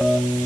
うん